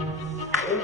Hey!